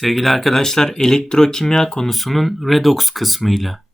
Sevgili arkadaşlar elektrokimya konusunun redox kısmıyla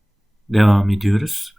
devam ediyoruz.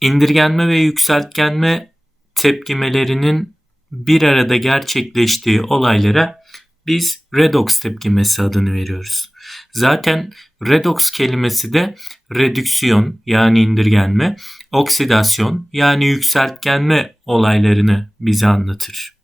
İndirgenme ve yükseltgenme tepkimelerinin bir arada gerçekleştiği olaylara biz redox tepkimesi adını veriyoruz. Zaten redox kelimesi de redüksiyon yani indirgenme, oksidasyon yani yükseltgenme olaylarını bize anlatır.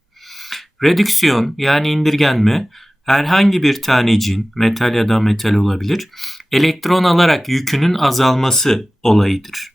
Redüksiyon yani indirgenme herhangi bir tanecin metal ya da metal olabilir elektron alarak yükünün azalması olayıdır.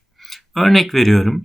Örnek veriyorum.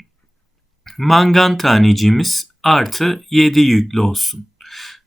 Mangan taneciğimiz artı 7 yüklü olsun.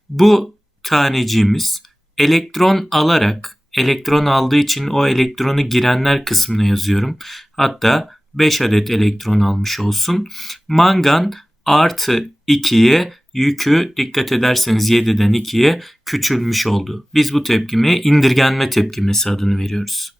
Bu taneciğimiz elektron alarak elektron aldığı için o elektronu girenler kısmına yazıyorum. Hatta 5 adet elektron almış olsun. Mangan artı 2'ye yükü dikkat ederseniz 7'den 2'ye küçülmüş oldu. Biz bu tepkime indirgenme tepkimesi adını veriyoruz.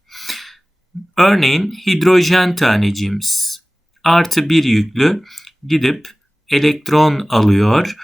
Örneğin hidrojen taneciğimiz artı bir yüklü gidip elektron alıyor.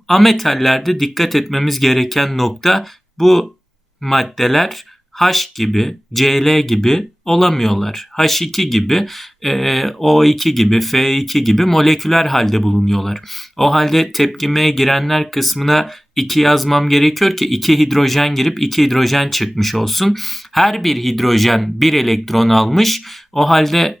Ametallerde dikkat etmemiz gereken nokta bu maddeler H gibi, Cl gibi olamıyorlar. H2 gibi, e, O2 gibi, F2 gibi moleküler halde bulunuyorlar. O halde tepkimeye girenler kısmına 2 yazmam gerekiyor ki 2 hidrojen girip 2 hidrojen çıkmış olsun. Her bir hidrojen 1 elektron almış. O halde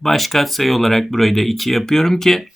baş katsayı olarak burayı da 2 yapıyorum ki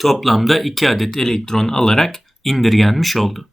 toplamda 2 adet elektron alarak indirgenmiş oldu.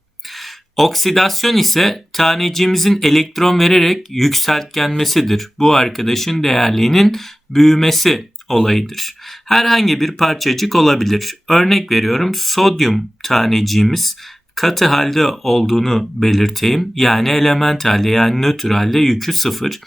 Oksidasyon ise taneciğimizin elektron vererek yükseltgenmesidir. Bu arkadaşın değerliğinin büyümesi olayıdır. Herhangi bir parçacık olabilir. Örnek veriyorum sodyum taneciğimiz katı halde olduğunu belirteyim. Yani element halde yani nötr halde yükü sıfır.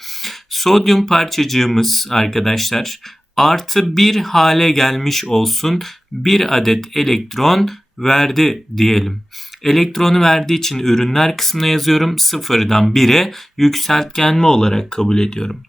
Sodyum parçacığımız arkadaşlar artı bir hale gelmiş olsun bir adet elektron verdi diyelim. Elektronu verdiği için ürünler kısmına yazıyorum. Sıfırdan 1'e yükseltgenme olarak kabul ediyorum.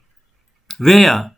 Veya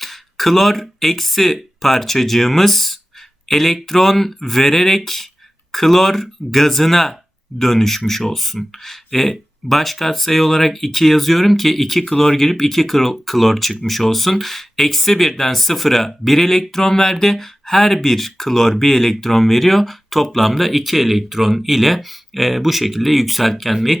klor eksi parçacığımız elektron vererek klor gazına dönüşmüş olsun. E, baş katsayı olarak 2 yazıyorum ki 2 klor girip 2 klor çıkmış olsun. Eksi 1'den 0'a 1 elektron verdi. Her bir klor bir elektron veriyor. Toplamda 2 elektron ile e, bu şekilde yükseltgenmeyi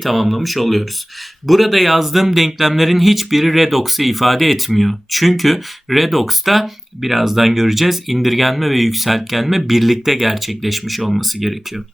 tamamlamış oluyoruz. Burada yazdığım denklemlerin hiçbiri redox'u ifade etmiyor. Çünkü redox'ta birazdan göreceğiz indirgenme ve yükseltgenme birlikte gerçekleşmiş olması gerekiyor.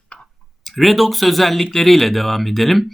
Redox özellikleriyle devam edelim.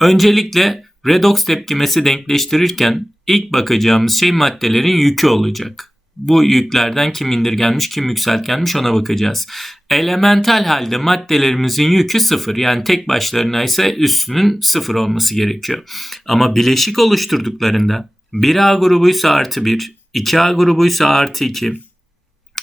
Öncelikle redox tepkimesi denkleştirirken ilk bakacağımız şey maddelerin yükü olacak. Bu yüklerden kim indirgenmiş kim yükseltgenmiş ona bakacağız. Elemental halde maddelerimizin yükü sıfır yani tek başlarına ise üstünün sıfır olması gerekiyor. Ama bileşik oluşturduklarında 1A grubuysa artı 1, 2A grubuysa artı 2,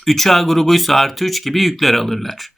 3A grubuysa artı 3 gibi yükler alırlar.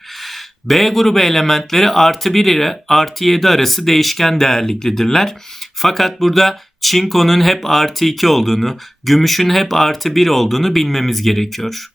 B grubu elementleri artı 1 ile artı 7 arası değişken değerliklidirler. Fakat burada çinkonun hep artı 2 olduğunu, gümüşün hep artı 1 olduğunu bilmemiz gerekiyor.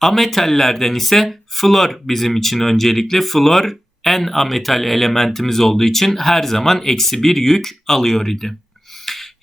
Ametallerden ise flor bizim için öncelikli. Flor en ametal elementimiz olduğu için her zaman eksi 1 yük alıyor idi.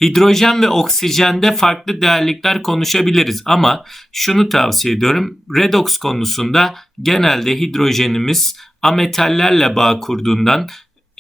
Hidrojen ve oksijende farklı değerlikler konuşabiliriz ama şunu tavsiye ediyorum. Redox konusunda genelde hidrojenimiz ametallerle bağ kurduğundan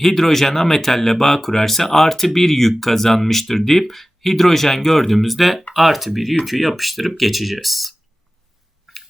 hidrojen ametalle bağ kurarsa artı bir yük kazanmıştır deyip hidrojen gördüğümüzde artı bir yükü yapıştırıp geçeceğiz.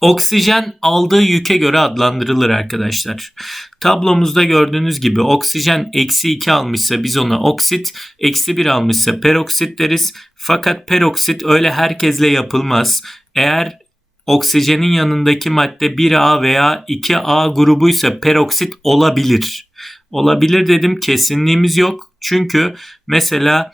Oksijen aldığı yüke göre adlandırılır arkadaşlar. Tablomuzda gördüğünüz gibi oksijen eksi 2 almışsa biz ona oksit, eksi 1 almışsa peroksit deriz. Fakat peroksit öyle herkesle yapılmaz. Eğer oksijenin yanındaki madde 1A veya 2A grubuysa peroksit olabilir. Olabilir dedim kesinliğimiz yok. Çünkü mesela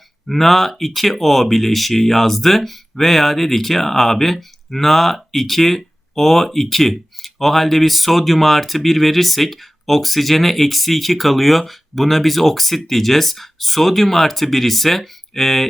Na2O bileşiği yazdı veya dedi ki abi Na2 o2. O halde biz sodyum artı 1 verirsek oksijene eksi 2 kalıyor. Buna biz oksit diyeceğiz. Sodyum artı 1 ise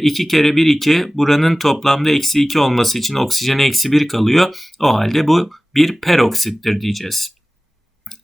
2 e, kere 1 2 buranın toplamda eksi 2 olması için oksijene eksi 1 kalıyor. O halde bu bir peroksittir diyeceğiz.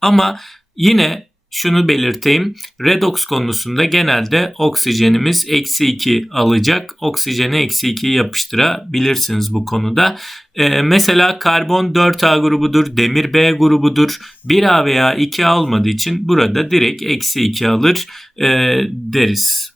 Ama yine şunu belirteyim. Redox konusunda genelde oksijenimiz eksi 2 alacak. Oksijene eksi 2'yi yapıştırabilirsiniz bu konuda. Ee, mesela karbon 4A grubudur, demir B grubudur. 1A veya 2A olmadığı için burada direkt eksi 2 alır e, deriz.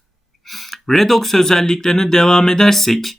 Redox özelliklerine devam edersek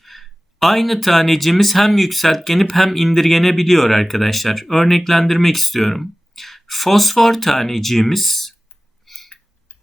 aynı tanecimiz hem yükseltgenip hem indirgenebiliyor arkadaşlar. Örneklendirmek istiyorum. Fosfor taneciğimiz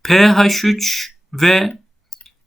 pH3 ve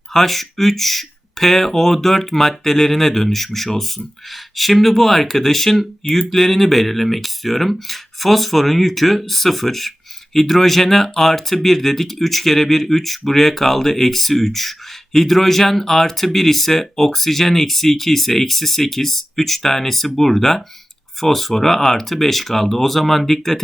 H3 PO4 maddelerine dönüşmüş olsun. Şimdi bu arkadaşın yüklerini belirlemek istiyorum. Fosforun yükü 0. Hidrojene artı 1 dedik. 3 kere 1 3. Buraya kaldı eksi 3. Hidrojen artı 1 ise oksijen eksi 2 ise eksi 8. 3 tanesi burada fosfora artı 5 kaldı. O zaman dikkat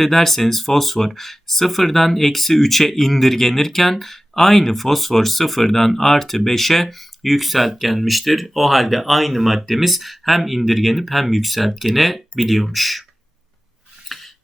ederseniz fosfor sıfırdan eksi 3'e indirgenirken aynı fosfor sıfırdan artı 5'e yükseltgenmiştir. O halde aynı maddemiz hem indirgenip hem yükseltgene biliyormuş.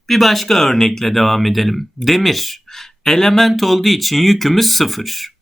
Bir başka örnekle devam edelim. Demir. Element olduğu için yükümüz sıfır.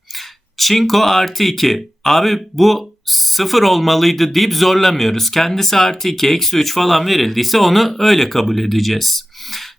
Çinko artı 2. Abi bu sıfır olmalıydı deyip zorlamıyoruz. Kendisi artı 2, eksi 3 falan verildiyse onu öyle kabul edeceğiz.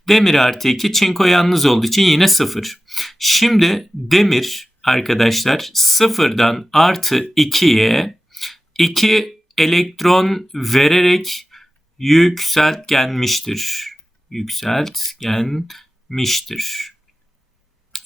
Demir artı 2, çinko yalnız olduğu için yine sıfır. Şimdi demir arkadaşlar sıfırdan artı 2'ye 2 elektron vererek yükseltgenmiştir. Yükseltgenmiştir.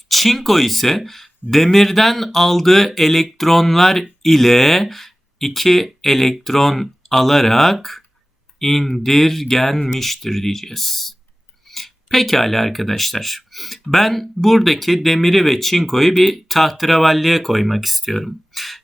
Çinko ise demirden aldığı elektronlar ile 2 elektron alarak indirgenmiştir diyeceğiz. Pekala arkadaşlar. Ben buradaki demiri ve çinkoyu bir tahterevalliye koymak istiyorum.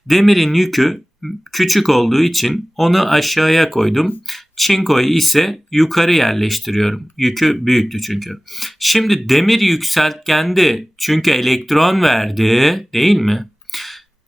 Demirin yükü küçük olduğu için onu aşağıya koydum. Çinkoyu ise yukarı yerleştiriyorum. Yükü büyüktü çünkü. Şimdi demir yükseltgendi çünkü elektron verdi değil mi?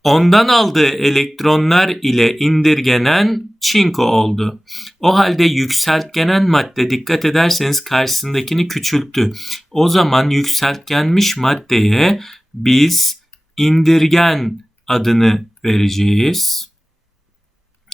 Ondan aldığı elektronlar ile indirgenen çinko oldu. O halde yükseltgenen madde dikkat ederseniz karşısındakini küçülttü. O zaman yükseltgenmiş maddeye biz indirgen adını vereceğiz.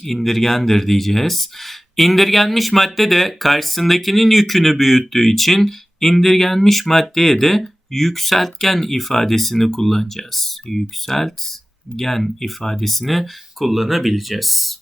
İndirgendir diyeceğiz. İndirgenmiş madde de karşısındakinin yükünü büyüttüğü için indirgenmiş maddeye de yükseltgen ifadesini kullanacağız. Yükselt gen ifadesini kullanabileceğiz.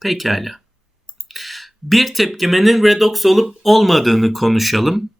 Pekala. Bir tepkimenin redox olup olmadığını konuşalım.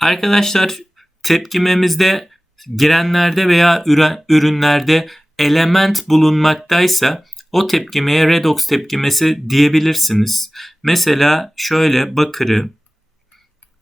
Arkadaşlar tepkimemizde girenlerde veya ürünlerde element bulunmaktaysa o tepkimeye redox tepkimesi diyebilirsiniz. Mesela şöyle bakırı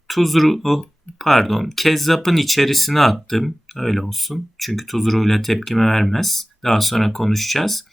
tuzru oh, pardon kezzapın içerisine attım. Öyle olsun. Çünkü tuzruyla tepkime vermez. Daha sonra konuşacağız.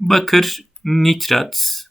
Bakır nitrat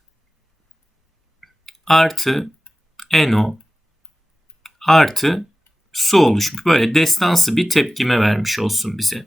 artı NO artı su oluşmuş. Böyle destansı bir tepkime vermiş olsun bize.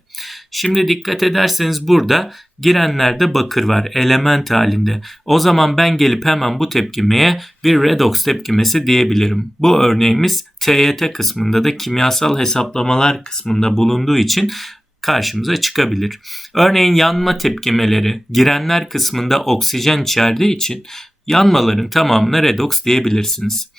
Şimdi dikkat ederseniz burada girenlerde bakır var element halinde. O zaman ben gelip hemen bu tepkimeye bir redox tepkimesi diyebilirim. Bu örneğimiz TYT kısmında da kimyasal hesaplamalar kısmında bulunduğu için karşımıza çıkabilir. Örneğin yanma tepkimeleri girenler kısmında oksijen içerdiği için yanmaların tamamına redox diyebilirsiniz.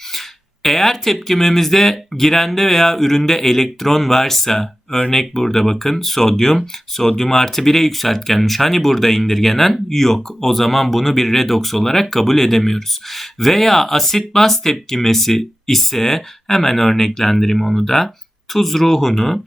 Eğer tepkimemizde girende veya üründe elektron varsa örnek burada bakın sodyum. Sodyum artı 1'e yükseltgenmiş. Hani burada indirgenen? Yok. O zaman bunu bir redoks olarak kabul edemiyoruz. Veya asit baz tepkimesi ise hemen örneklendireyim onu da. Tuz ruhunu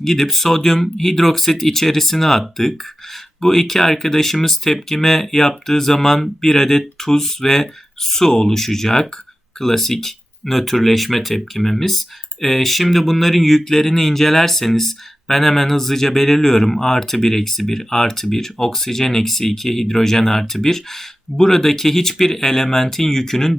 gidip sodyum hidroksit içerisine attık. Bu iki arkadaşımız tepkime yaptığı zaman bir adet tuz ve su oluşacak klasik nötrleşme tepkimemiz. E, şimdi bunların yüklerini incelerseniz ben hemen hızlıca belirliyorum. Artı 1 eksi 1 artı 1 oksijen eksi 2 hidrojen artı 1. Buradaki hiçbir elementin yükünün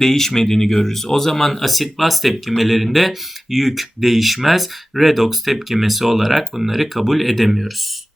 değişmediğini görürüz. O zaman asit baz tepkimelerinde yük değişmez. Redox tepkimesi olarak bunları kabul edemiyoruz.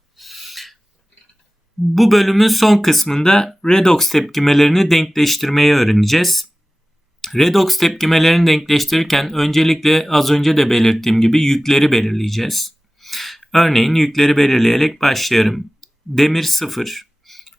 Bu bölümün son kısmında redox tepkimelerini denkleştirmeyi öğreneceğiz. Redox tepkimelerini denkleştirirken öncelikle az önce de belirttiğim gibi yükleri belirleyeceğiz. Örneğin yükleri belirleyerek başlayalım. Demir 0,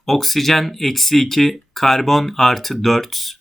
oksijen eksi 2, karbon artı 4,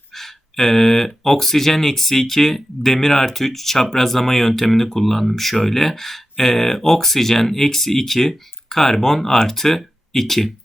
ee, oksijen eksi 2, demir artı 3 çaprazlama yöntemini kullandım şöyle. Ee, oksijen eksi 2, karbon artı 2.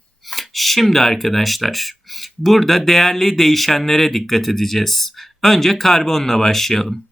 Şimdi arkadaşlar burada değerli değişenlere dikkat edeceğiz. Önce karbonla başlayalım.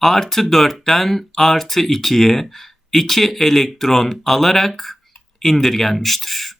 Artı 4'ten artı 2'ye 2 elektron alarak indirgenmiştir.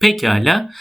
Pekala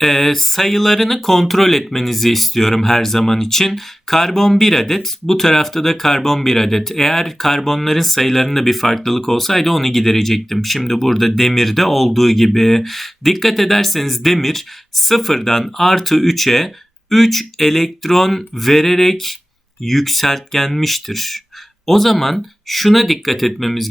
e, sayılarını kontrol etmenizi istiyorum her zaman için. Karbon 1 adet, bu tarafta da karbon 1 adet. Eğer karbonların sayılarında bir farklılık olsaydı onu giderecektim. Şimdi burada demirde olduğu gibi. Dikkat ederseniz demir sıfırdan artı 3'e 3 elektron vererek yükseltgenmiştir. O zaman şuna dikkat etmemiz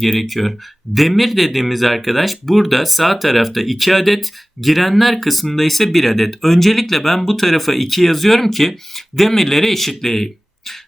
gerekiyor. Demir dediğimiz arkadaş burada sağ tarafta 2 adet, girenler kısmında ise 1 adet. Öncelikle ben bu tarafa 2 yazıyorum ki demirleri eşitleyeyim.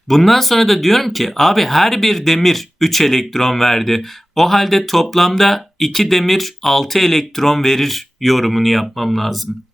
Bundan sonra da diyorum ki abi her bir demir 3 elektron verdi. O halde toplamda 2 demir 6 elektron verir yorumunu yapmam lazım.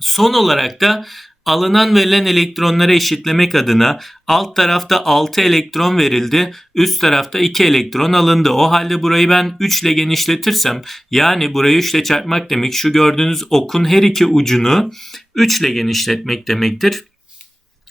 Son olarak da Alınan verilen elektronları eşitlemek adına alt tarafta 6 elektron verildi, üst tarafta 2 elektron alındı. O halde burayı ben 3 ile genişletirsem yani burayı 3 ile çarpmak demek şu gördüğünüz okun her iki ucunu 3 ile genişletmek demektir.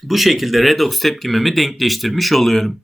Bu şekilde redox tepkimemi denkleştirmiş oluyorum.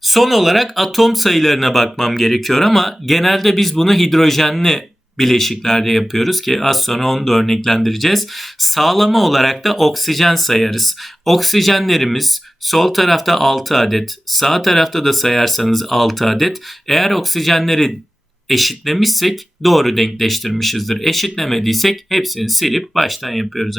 Son olarak atom sayılarına bakmam gerekiyor ama genelde biz bunu hidrojenli bileşiklerde yapıyoruz ki az sonra onu da örneklendireceğiz. Sağlama olarak da oksijen sayarız. Oksijenlerimiz sol tarafta 6 adet, sağ tarafta da sayarsanız 6 adet. Eğer oksijenleri eşitlemişsek doğru denkleştirmişizdir. Eşitlemediysek hepsini silip baştan yapıyoruz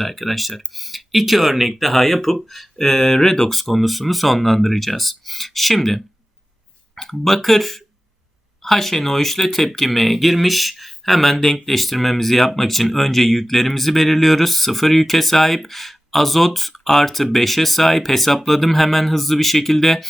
arkadaşlar. İki örnek daha yapıp e, redox konusunu sonlandıracağız. Şimdi bakır HNO3 ile tepkimeye girmiş. Hemen denkleştirmemizi yapmak için önce yüklerimizi belirliyoruz. Sıfır yüke sahip. Azot artı 5'e sahip hesapladım hemen hızlı bir şekilde.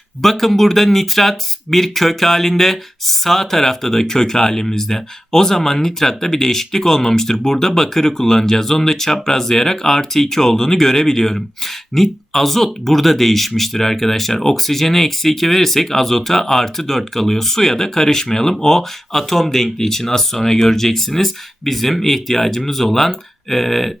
Bakın burada nitrat bir kök halinde sağ tarafta da kök halimizde. O zaman nitratta bir değişiklik olmamıştır. Burada bakırı kullanacağız. Onu da çaprazlayarak artı 2 olduğunu görebiliyorum. Nit azot burada değişmiştir arkadaşlar. Oksijene eksi 2 verirsek azota artı 4 kalıyor. Suya da karışmayalım. O atom denkliği için az sonra göreceksiniz. Bizim ihtiyacımız olan e,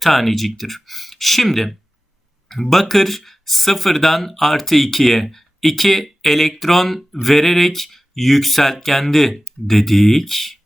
taneciktir. Şimdi bakır sıfırdan artı 2'ye 2 elektron vererek yükseltgendi dedik.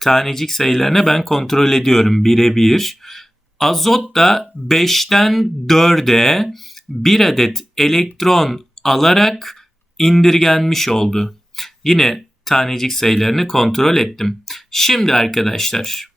Tanecik sayılarını ben kontrol ediyorum birebir. Azot da 5'ten 4'e 1 adet elektron alarak indirgenmiş oldu. Yine tanecik sayılarını kontrol ettim. Şimdi arkadaşlar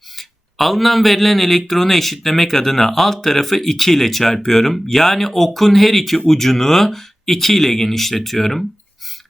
alınan verilen elektronu eşitlemek adına alt tarafı 2 ile çarpıyorum. Yani okun her iki ucunu 2 ile genişletiyorum.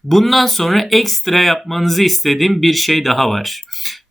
Bundan sonra ekstra yapmanızı istediğim bir şey daha var.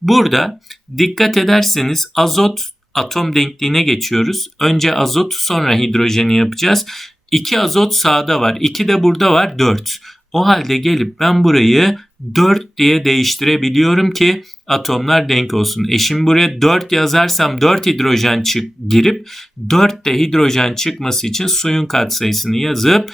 Burada dikkat ederseniz azot atom denkliğine geçiyoruz. Önce azot sonra hidrojeni yapacağız. 2 azot sağda var. 2 de burada var 4. O halde gelip ben burayı 4 diye değiştirebiliyorum ki atomlar denk olsun. E şimdi buraya 4 yazarsam 4 hidrojen çık girip 4 de hidrojen çıkması için suyun katsayısını yazıp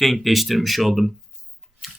denkleştirmiş oldum.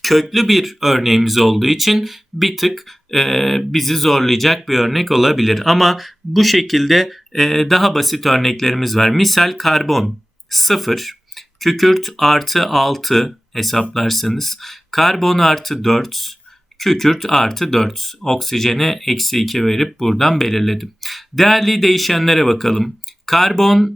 Köklü bir örneğimiz olduğu için bir tık e, bizi zorlayacak bir örnek olabilir. Ama bu şekilde e, daha basit örneklerimiz var. Misal karbon 0, kükürt artı 6 hesaplarsanız karbon artı 4, kükürt artı 4. Oksijene eksi 2 verip buradan belirledim. Değerli değişenlere bakalım. Karbon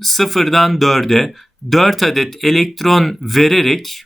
sıfırdan 4'e 4 adet elektron vererek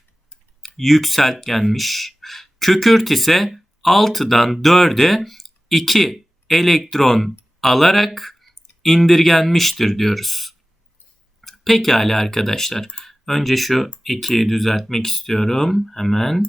yükseltgenmiş. Kükürt ise 6'dan 4'e 2 elektron alarak indirgenmiştir diyoruz. Pekala arkadaşlar. Önce şu 2'yi düzeltmek istiyorum. Hemen.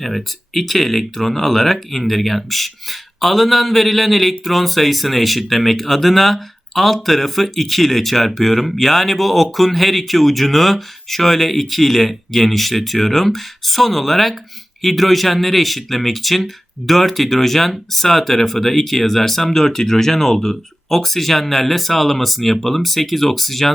Evet 2 elektronu alarak indirgenmiş. Alınan verilen elektron sayısını eşitlemek adına alt tarafı 2 ile çarpıyorum. Yani bu okun her iki ucunu şöyle 2 ile genişletiyorum. Son olarak hidrojenleri eşitlemek için 4 hidrojen sağ tarafa da 2 yazarsam 4 hidrojen oldu. Oksijenlerle sağlamasını yapalım. 8 oksijen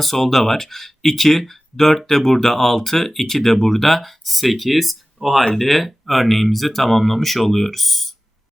solda var. 2, 4 de burada 6, 2 de burada 8. O halde örneğimizi tamamlamış oluyoruz.